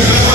Yeah.